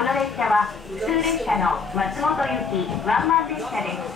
この列車は普通列車の松本行きワンマン列車です。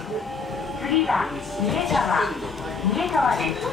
次は三重川三重川です。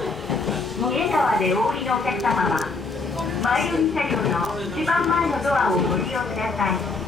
三重川でお降りのお客様は前寄り車両の一番前のドアをご利用ください。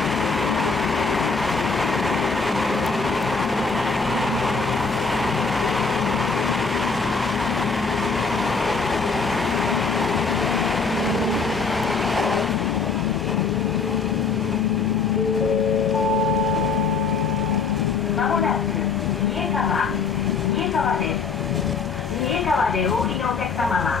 川でお降りのお客様は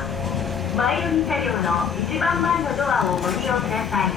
前寄り車両の一番前のドアをご利用ください。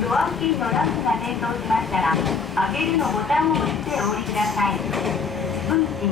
ドア付近のランプが点灯しましたら上げるのボタンを押してお降りください。運賃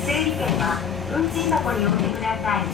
整理券は運賃箱にお入れください。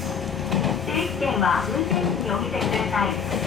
定期券は運転士にお見せください。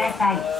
ください。お降りのお客